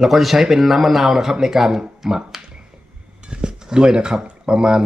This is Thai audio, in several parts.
เราก็จะใช้เป็นน้ำมะนาวนะครับ ในการหมักด้วยนะครับ ประมาณ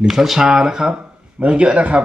หนึ่งช้อนชานะครับไม่ต้องเยอะนะครับ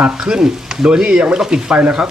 ตักขึ้นโดยที่ยังไม่ต้องปิดไฟนะครับ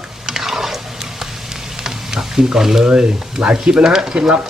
ตักขึ้นก่อนเลย หลายคลิปนะฮะเคล็ดลับ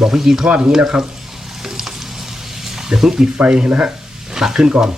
บอกวิธีทอดอย่างนี้นะครับ เดี๋ยวเพิ่งปิดไฟนะฮะตักขึ้นก่อน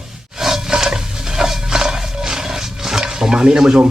ประมาณนี้ท่านผู้ชม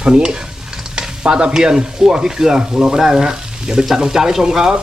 เท่านี้ ปลาตะเพียนคั่วพริกเกลือของเราก็ได้นะฮะ เดี๋ยวไปจัดลงจานให้ชมครับ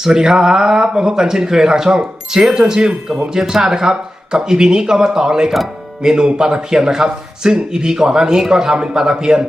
สวัสดีครับมาพบกันเช่นเคยทางช่องเชฟชวนชิมกับผมเชฟชาตินะครับ กับ EP นี้ก็มาต่อเลยกับเมนูปลาตะเพียนนะครับ ซึ่ง EP ก่อนหน้านี้ก็ทำเป็นปลาตะเพียน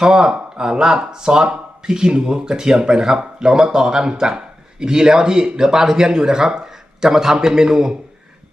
ทอดอราดซอสพริกขี้หนูกระเทียมไปนะครับ เรามาต่อกันจาก EP แล้วที่เหลือปลาตะเพียนอยู่นะครับ จะมาทำเป็นเมนู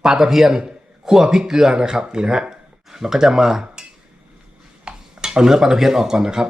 ปลาตะเพียนคั่วพริกเกลือนะครับนี่นะฮะเราก็จะมา เอาเนื้อปลาตะเพียนออกก่อนนะครับ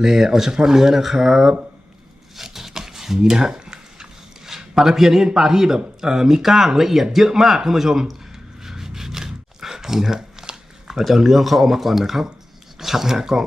เลเอาเฉพาะเนื้อนะครับอย่างนี้นะฮะปลาตะเพียนนี่เป็นปลาที่แบบมีก้างละเอียดเยอะมากท่านผู้ชมนี่นะฮะเราจะเอาเนื้อของเขาออกมาก่อนนะครับชัดนะฮะกล้อง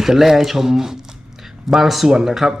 ดี๋ยวจะแล่ให้ชมบางส่วนนะครับ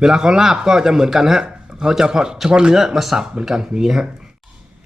เวลาเขาลาบก็จะเหมือนกันฮะเขาจะพอเฉพาะเนื้อมาสับเหมือนกันอย่างนี้นะฮะ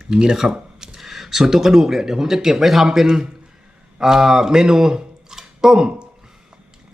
อย่างนี้นะครับ ส่วนตัวกระดูกเนี่ยเดี๋ยวผมจะเก็บไว้ทำเป็นเมนูต้ม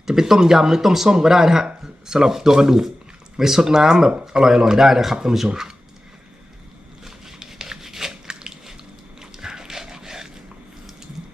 จะเป็นต้มยำหรือต้มส้มก็ได้นะฮะสำหรับตัวกระดูกไว้ซดน้ำแบบอร่อยๆได้นะครับท่านผู้ชม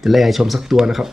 จะแล่ชมสักตัวนะครับ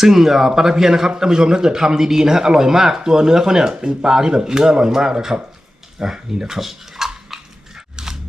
ซึ่งปลาตะเพียนนะครับท่านผู้ชมถ้าเกิดทำดีๆนะฮะอร่อยมากตัวเนื้อเขาเนี่ยเป็นปลาที่แบบเนื้ออร่อยมากนะครับอะนี่นะครับ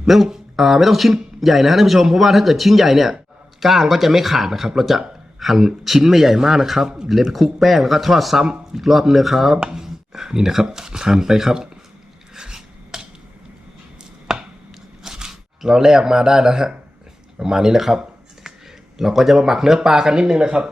ไม่ต้องอ่าไม่ต้องชิ้นใหญ่นะฮะท่านผู้ชมเพราะว่าถ้าเกิดชิ้นใหญ่เนี่ยก้างก็จะไม่ขาดนะครับ เราจะหั่นชิ้นไม่ใหญ่มากนะครับเดี๋ยวเลยไปคลุกแป้งแล้วก็ทอดซ้ำอีกรอบนึงนะครับ นี่นะครับหั่นไปครับ เราแลกมาได้แล้วฮะประมาณนี้นะครับ เราก็จะมาหมักเนื้อปลากันนิดนึงนะครับ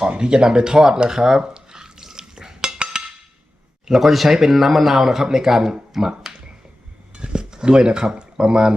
ก่อนที่จะนำไปทอดนะครับ เราก็จะใช้เป็นน้ำมะนาวนะครับ ในการหมักด้วยนะครับ ประมาณ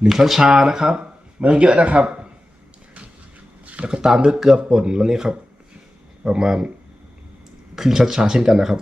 หนึ่งช้อนชานะครับไม่ต้องเยอะนะครับ แล้วก็ตามด้วยเกลือป่นแล้วนี่ครับ ประมาณครึ่งช้อนชาเช่นกันนะครับ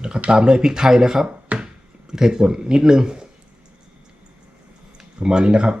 แล้วก็ตามด้วยพริกไทยนะครับพริกไทยป่นนิดนึง ประมาณนี้นะครับ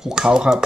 คลุกเคล้าครับ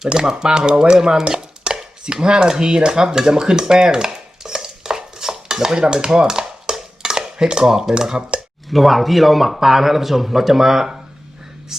เราจะหมักปลาของเราไว้ประมาณ 15 นาทีนะครับ เดี๋ยวจะมาขึ้นแป้ง แล้วก็จะนำไปทอดให้กรอบเลยนะครับ ระหว่างที่เราหมักปลานะครับท่านผู้ชม เราจะมา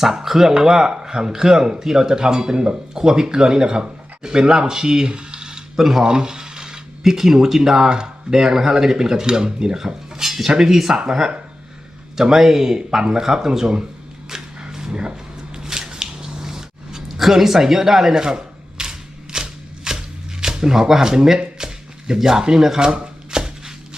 สับเครื่องหรือว่าหั่นเครื่องที่เราจะทำเป็นแบบคั่วพริกเกลือนี่นะครับ จะเป็นรากผักชี ต้นหอมพริกขี้หนูจินดาแดงนะฮะแล้วก็จะเป็นกระเทียมนี่นะครับ จะใช้วิธีสับนะฮะ จะไม่ปั่นนะครับท่านผู้ชมนี่ครับเครื่องนี้ใส่เยอะได้เลยนะครับต้นหอมก็หั่นเป็นเม็ดหยาบๆนิดนึงนะครับ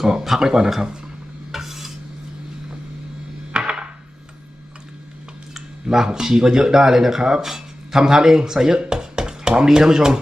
ก็พักไว้ก่อนนะครับรากผักชีก็เยอะได้เลยนะครับทำทานเองใส่เยอะหอมดีท่านผู้ชม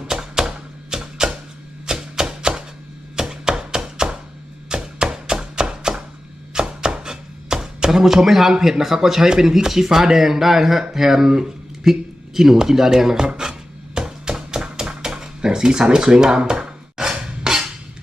ถ้าท่านผู้ชมไม่ทานเผ็ดนะครับ ก็ใช้เป็นพริกชี้ฟ้าแดงได้นะฮะแทนพริกขี้หนูจินดาแดงนะครับ แต่งสีสันให้สวยงาม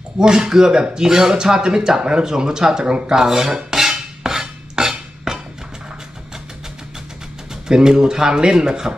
คั่วพริกเกลือแบบจีนนะครับรสชาติจะไม่จัดนะครับท่านผู้ชมรสชาติจะกลางๆนะฮะเป็นเมนูทานเล่นนะครับ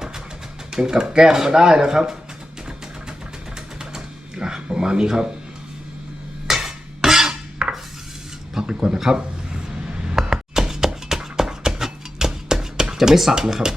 เป็นกับแก้มก็ได้นะครับประมาณนี้ครับ พักไปก่อนนะครับ จะไม่สับนะครับ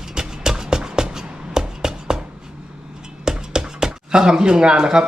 ถ้าทำที่ทำงานนะครับ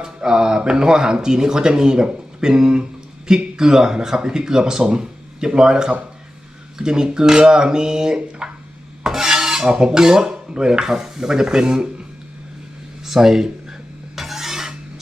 เป็นห้องอาหารจีนนี่เขาจะมีแบบเป็นพริกเกลือนะครับ เป็นพริกเกลือผสมเรียบร้อยนะครับ ก็จะมีเกลือมีอผงปรุงรสด้วยนะครับ แล้วก็จะเป็นใส่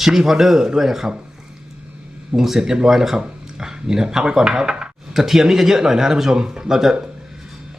ชิลลี่พาวเดอร์ด้วยนะครับปรุงเสร็จเรียบร้อยนะครับนี่นะพักไว้ก่อนครับกระเทียมนี่จะเยอะหน่อยนะท่านผู้ชม เราจะ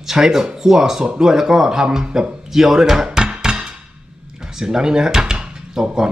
ใช้แบบคั่วสดด้วยแล้วก็ทำแบบเจียวด้วยนะฮะเสียงดังนิดนะฮะตบก่อน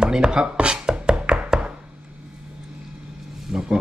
มานี่นะครับ เราก็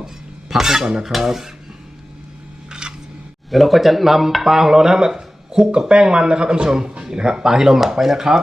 พักไว้ก่อนนะครับเดี๋ยวเราก็จะนำปลาของเรานะครับมา คลุกกับแป้งมันนะครับท่านผู้ชมนี่นะครับปลาที่เราหมักไว้นะครับ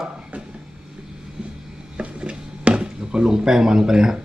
แล้วก็ลงแป้งมันลงไปเลยนะฮะ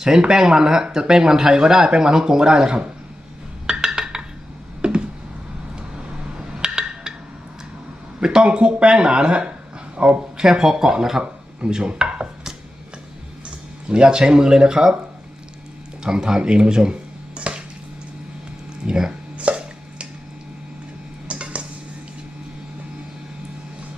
ใช้แป้งมันนะฮะจะแป้งมันไทยก็ได้แป้งมันฮ่องกงก็ได้นะครับ ไม่ต้องคลุกแป้งหนานะฮะเอาแค่พอเกาะนะครับท่านผู้ชมอนุญาตใช้มือเลยนะครับทำทานเองท่านผู้ชมนี่นะ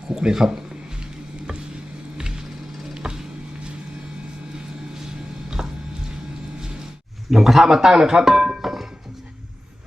ค ลุกเลยครับ นำกระทะมาตั้งนะครับ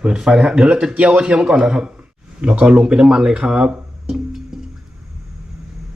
เปิดไฟนะฮะ เดี๋ยวเราจะเจียวกระเทียมก่อนนะครับ แล้วก็ลงเป็นน้ำมันเลยครับ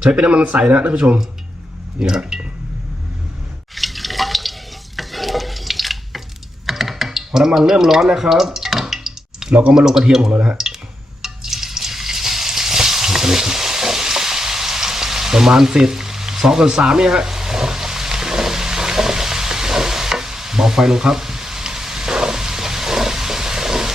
ใช้เป็นน้ำมันใสนะท่านผู้ชม นี่นะฮะพอน้ำมันเริ่มร้อนนะครับ เราก็มาลงกระเทียมของเรานะฮะ ประมาณเศษสองส่วนสามเนี่ยฮะเบาไฟลงครับ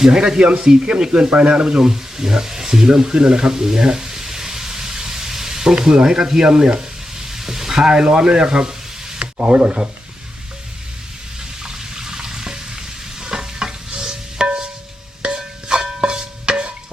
อย่าให้กระเทียมสีเข้มจนเกินไปนะฮะท่านผู้ชมนี่ฮะสีเริ่มขึ้นแล้วนะครับอย่างนี้ฮะต้องเผื่อให้กระเทียมเนี่ยคลายร้อนด้วยนะครับกองไว้ก่อนครับ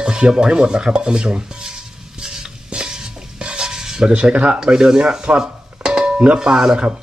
เอาเทียมออกให้หมดนะครับท่านผู้ชม เราจะใช้กระทะใบเดิมนี้ฮะทอดเนื้อปลานะครับ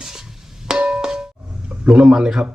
ลงน้ำมันเลยครับ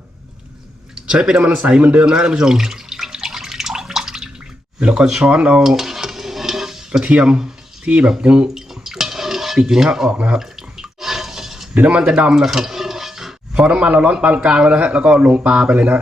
ใช้เป็นน้ำมันใสเหมือนเดิมนะท่านผู้ชมเดี๋ยวเราก็ช้อนเอากระเทียมที่แบบยังติดอยู่นี่ฮะออกนะครับ เดี๋ยวน้ำมันจะดำนะครับ พอน้ำมันเราร้อนปานกลางแล้วนะฮะแล้วก็ลงปลาไปเลยนะ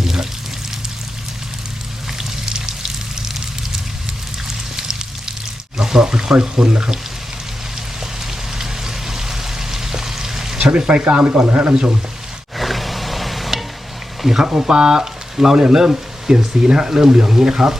นี่ครับแล้ว ก็ค่อยๆคนนะครับ ใช้เป็นไฟกลางไปก่อนนะฮะท่านผู้ชมนี่ครับพอปลาเราเนี่ยเริ่มเปลี่ยนสีนะฮะเริ่มเหลืองนี้นะครับ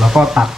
แล้วก็ตัด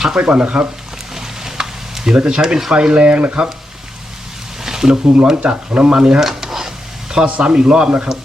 พักไว้ก่อนนะครับ เดี๋ยวเราจะใช้เป็นไฟแรงนะครับอุณหภูมิร้อนจัดของน้ำมันนี่ฮะทอดซ้ำอีกรอบนะครับ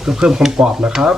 เพื่อเพิ่มความกรอบนะครับ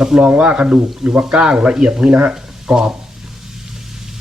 รับรองว่ากระดูกหรือว่าก้างละเอียดนี้นะฮะกรอบ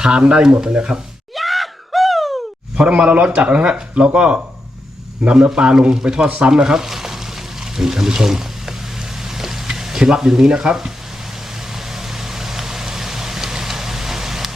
ทานได้หมดเลยนะครับพอน้ำมันเราร้อนจัดแล้วนะฮะเราก็นำเนื้อปลาลงไปทอดซ้ำนะครับนี่ท่านผู้ชมเคล็ดลับอยู่ตรงนี้นะครับ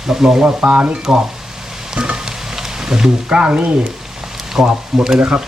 รับรองว่าปลานี่กรอบกระดูกก้างนี่กรอบหมดเลยนะครับ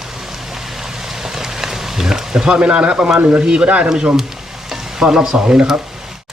นี่ฮะจะทอดไม่นานนะครับ ประมาณหนึ่งนาทีก็ได้ท่านผู้ชมท อดรอบสองเลยนะครับ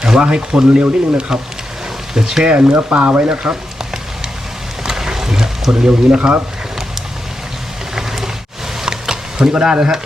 แต่ว่าให้คนเร็วนิดนึงนะครับจะแช่เนื้อปลาไว้นะครับนี่ฮะคนเร็วอย่างนี้นะครับเท่านี้ก็ได้แล้วฮะ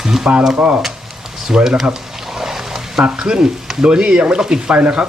สีปลาเราก็สวยแล้วนะครับตักขึ้นโดยที่ยังไม่ต้องปิดไฟนะครับ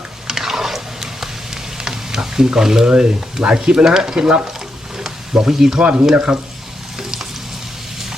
ตักขึ้นก่อนเลย หลายคลิปแล้วนะฮะเคล็ดลับ บอกวิธีทอดอย่างนี้นะครับ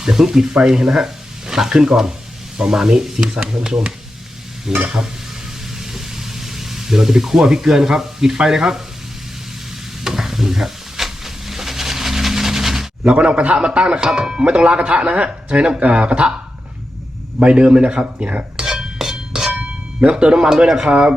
เดี๋ยวเพิ่งปิดไฟนะฮะ ตักขึ้นก่อน ประมาณนี้สีสันท่านผู้ชมนี่นะครับ เดี๋ยวเราจะไปคั่วพริกเกลือนครับปิดไฟเลยครับนี่ครับเราก็นำกระทะมาตั้งนะครับ ไม่ต้องล้างกระทะนะฮะใช้น้ำอ่ากระทะใบเดิมเลยนะครับนี่นะฮะไม่ต้องเติมน้ำมันด้วยนะครับ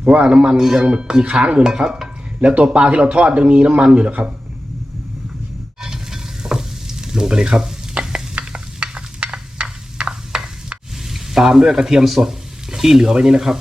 เพราะว่าน้ำมันยังมีค้างอยู่นะครับ แล้วตัวปลาที่เราทอดยังมีน้ำมันอยู่นะครับ ลงไปเลยครับ ตามด้วยกระเทียมสดที่เหลือไว้นี้นะครับ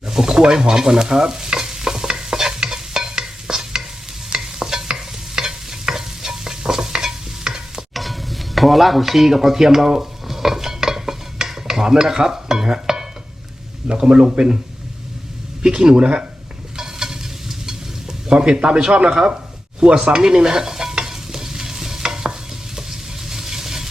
แล้วก็คั่วให้หอมก่อนนะครับนอรากผักชีกับกระเทียมเราหอมแล้วนะครับนี่ฮะเราก็มาลงเป็นพริกขี้หนูนะฮะความเผ็ดตามไปชอบนะครับคั่วซ้ำนิดนึงนะฮะ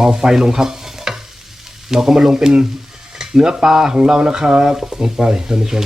เบาไฟลงครับ เราก็มาลงเป็นเนื้อปลาของเรานะครับลงไปท่านผู้ชม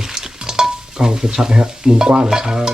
กล้องชัดนะฮะมุมกว้างนะครับ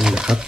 นี่นะครับ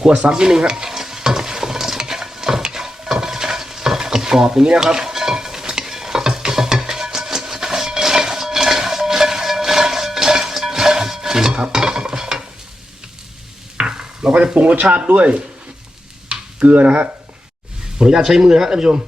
ขัวซ้ำนิดนึงครับกรอบๆอย่างนี้นะครับ เราก็จะปรุงรสชาติด้วย เกลือนะฮะขออนุญาตใช้มือนะฮะท่านผู้ชม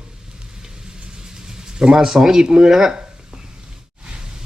ประมาณสองหยิบมือนะฮะ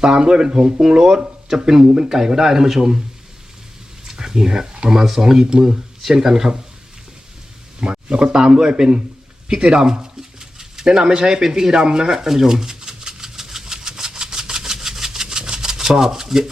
ตามด้วยเป็นผงปรุงรสจะเป็นหมูเป็นไก่ก็ได้ท่านผู้ชมนี่นะฮะประมาณสองหยิบมือเช่นกันครับมาแล้วก็ตามด้วยเป็นพริกไทยดำแนะนำไม่ใช้เป็นพริกไทยดำนะฮะท่านผู้ชม ชอบ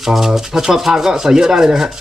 อถ้าชอบทานก็ใส่เยอะได้เลยนะฮะ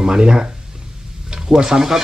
ประมาณนี้นะฮะคั่วซ้ำครับ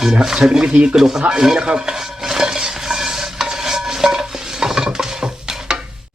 นี่นะฮะใช้เป็นวิธีกระดกกระทะอย่างนี้นะครับ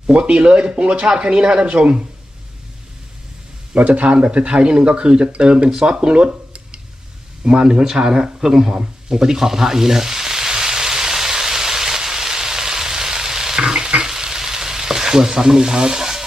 ปกติเลยจะปรุงรสชาติแค่นี้นะฮะท่านผู้ชม เราจะทานแบบไทยๆนิดนึงก็คือจะเติมเป็นซอสปรุงรสประมาณหนึ่งช้อนชานะฮะเพื่อความหอมลงไปที่ขอบกระทะอย่างนี้นะฮะขวดซ้ำหนึ่งครับ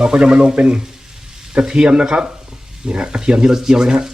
เราก็จะมาลงเป็นกระเทียมนะครับนี่ฮะกระเทียมที่เราเจียวไว้นะฮะ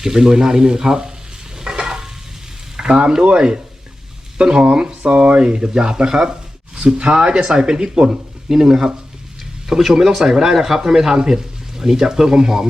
เก็บไว้โรยหน้านิดนึงครับ ตามด้วยต้นหอมซอยหยาบๆนะครับ สุดท้ายจะใส่เป็นพริกป่นนิดนึงนะครับท่านผู้ชมไม่ต้องใส่ก็ได้นะครับ ถ้าไม่ทานเผ็ด อันนี้จะเพิ่มความหอม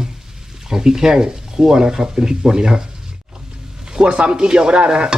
ของพริกแห้งคั่วนะครับ เป็นพริกป่นนี่นะฮะคั่วซ้ำนิดเดียวก็ได้นะฮะ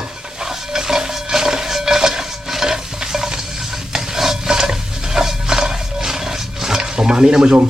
ประมาณนี้ท่านผู้ชม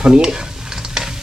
ตอนนี้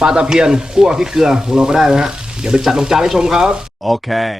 ปลาตะเพียนคั่วพริกเกลือของเราก็ได้นะฮะ เดี๋ยวไปจัดลงจานให้ชมครับ Okay.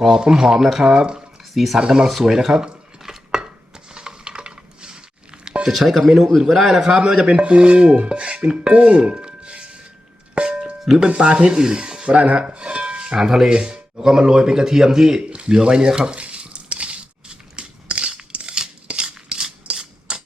กรอบหอมๆนะครับ สีสันกำลังสวยนะครับ จะใช้กับเมนูอื่นก็ได้นะครับ ไม่ว่าจะเป็นปู เป็นกุ้ง หรือเป็นปลาชนิดอื่นก็ได้นะฮะอาหารทะเล แล้วก็มาโรยเป็นกระเทียมที่เหลือไว้นี่นะครับ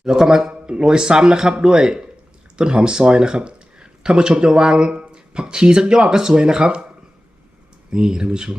แล้วก็มา โรยซ้ำนะครับด้วยต้นหอมซอยนะครับท่านผู้ชมจะวางผักชีสักยอดก็สวยนะครับ นี่ท่านผู้ชม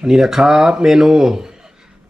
อันนี้นะครับ เมนู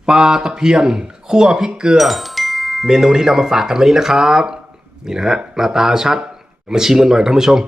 ปลาตะเพียนคั่วพริกเกลือ เมนูที่นำมาฝากกันวันนี้นะครับ นี่นะฮะหน้าตาชัดมาชิมกันหน่อยท่านผู้ชม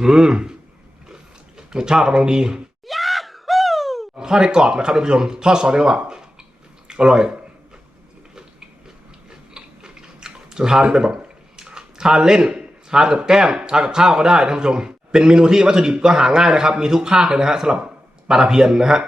อืม รสชาติกำลังดีทอดให้กรอบนะครับท่านผู้ชม ทอดซอสได้ว่าอร่อย จะทานเป็นแบบทานเล่น ทานกับแก้ม ทานกับข้าวก็ได้ท่านผู้ชม เป็นเมนูที่วัตถุดิบก็หาง่ายนะครับ มีทุกภาคเลยนะฮะสำหรับปลาตะเพียนนะฮะ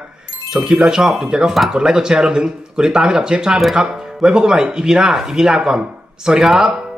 ชมคลิปแล้วชอบถูกใจก็ฝากกดไลค์ กดแชร์รวมถึงกดติดตามให้กับเชฟชาติด้วยนะครับ ไว้พบกันใหม่ EP หน้า EP หน้าก่อน สวัสดีครับ